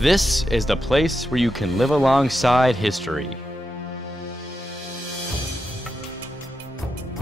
This is the place where you can live alongside history.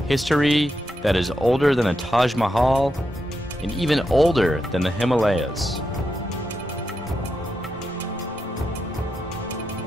History that is older than the Taj Mahal and even older than the Himalayas.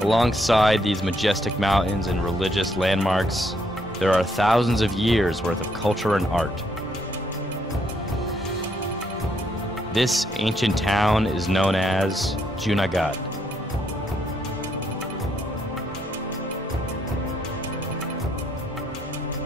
Alongside these majestic mountains and religious landmarks, there are thousands of years worth of culture and art. This ancient town is known as Junagadh.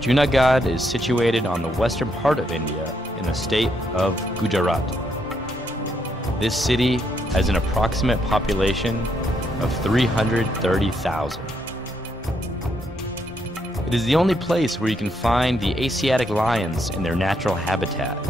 Junagadh is situated on the western part of India in the state of Gujarat. This city has an approximate population of 330,000. It is the only place where you can find the Asiatic lions in their natural habitat.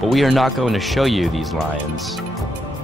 But we are not going to show you these lions,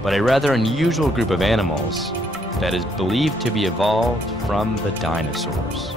but a rather unusual group of animals that is believed to be evolved from the dinosaurs.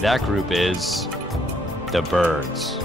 That group is the birds.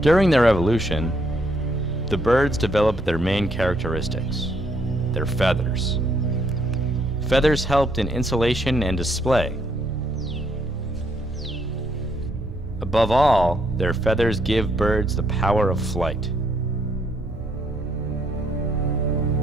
During their evolution, the birds developed their main characteristics their feathers. Feathers helped in insulation and display. Above all, their feathers give birds the power of flight.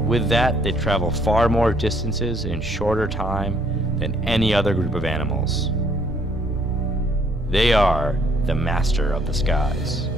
With that, they travel far more distances in shorter time than any other group of animals. They are the master of the skies.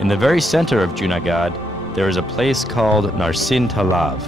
In the very center of Junagadh, there is a place called Narsinh Talav,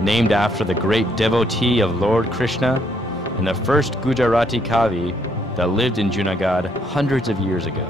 named after the great devotee of Lord Krishna and the first Gujarati Kavi that lived in Junagadh hundreds of years ago.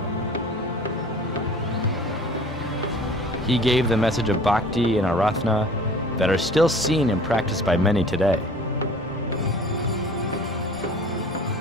He gave the message of bhakti and aratna that are still seen and practiced by many today.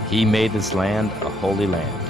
He made this land a holy land.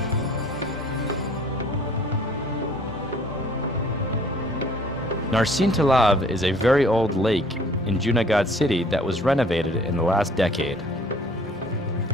Narsinh Talav is a very old lake in Junagadh city that was renovated in the last decade.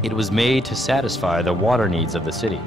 It was made to satisfy the water needs of the city.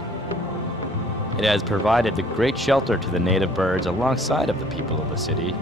It has provided the great shelter to the native birds alongside of the people of the city,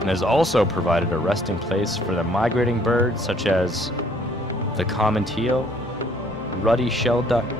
and has also provided a resting place for the migrating birds such as the common teal, ruddy shelduck,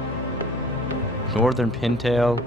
northern pintail,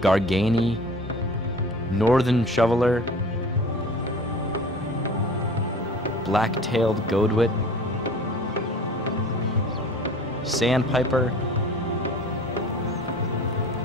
garganey, northern shoveler, black-tailed godwit, sandpiper,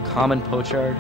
common pochard,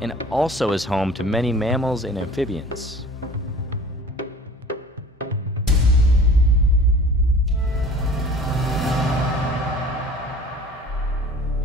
and also is home to many mammals and amphibians.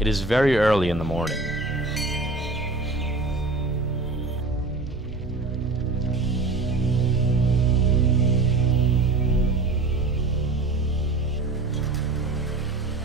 It is very early in the morning.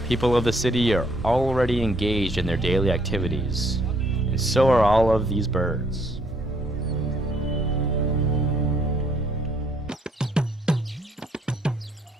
People of the city are already engaged in their daily activities, and so are all of these birds.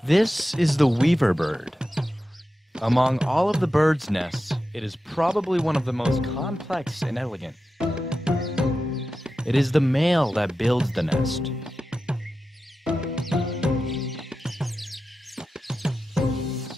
This is the weaver bird. Among all of the bird's nests, it is probably one of the most complex and elegant. It is the male that builds the nest.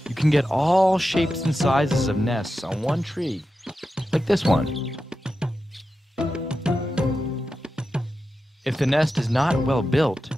You can get all shapes and sizes of nests on one tree, like this one. If the nest is not well built,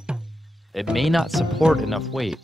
it may not support enough weight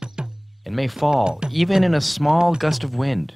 and may fall even in a small gust of wind.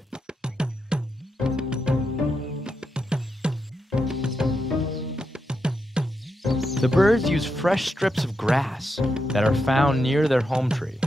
The birds use fresh strips of grass that are found near their home tree.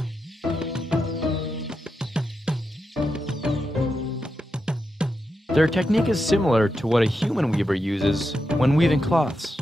Their technique is similar to what a human weaver uses when weaving cloths.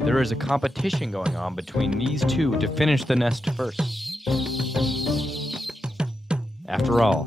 There is a competition going on between these two to finish the nest first. After all,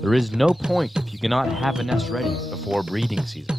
there is no point if you cannot have a nest ready before breeding season.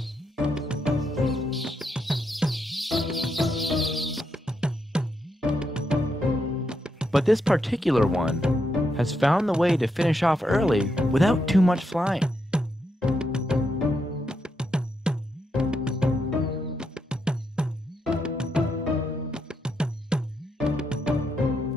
But this particular one has found the way to finish off early without too much flying.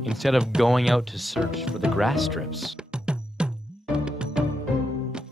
Instead of going out to search for the grass strips,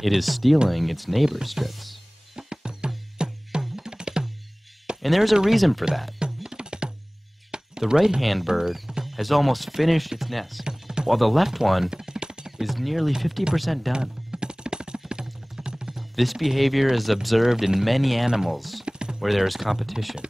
it is stealing its neighbor's strips. And there's a reason for that. The right hand bird has almost finished its nest, while the left one is nearly 50% done. This behavior is observed in many animals where there is competition.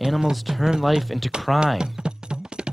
Animals turn life into crime,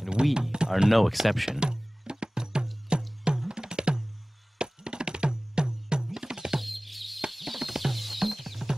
and we are no exception.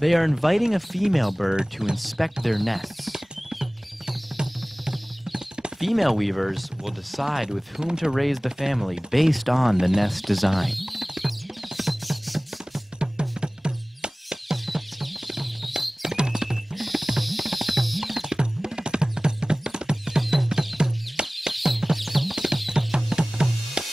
They are inviting a female bird to inspect their nests. Female weavers will decide with whom to raise the family based on the nest design.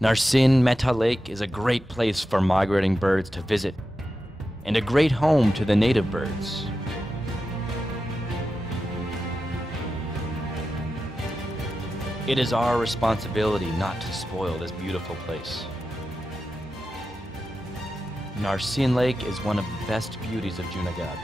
Narsinh Mehta Lake is a great place for migrating birds to visit and a great home to the native birds. It is our responsibility not to spoil this beautiful place. Narsinh Lake is one of the best beauties of Junagadh.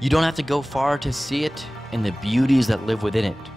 You don't have to go far to see it and the beauties that live within it,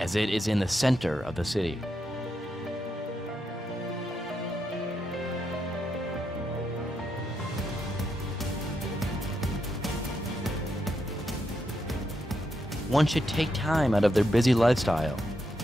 as it is in the center of the city. One should take time out of their busy lifestyle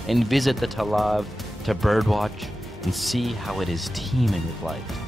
and visit the Talav to birdwatch and see how it is teeming with life.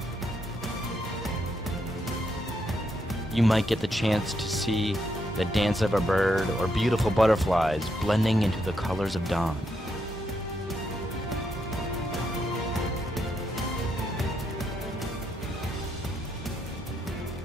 You might get the chance to see the dance of a bird or beautiful butterflies blending into the colors of dawn.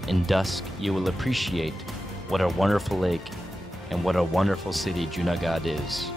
In dusk, you will appreciate what a wonderful lake and what a wonderful city Junagadh is.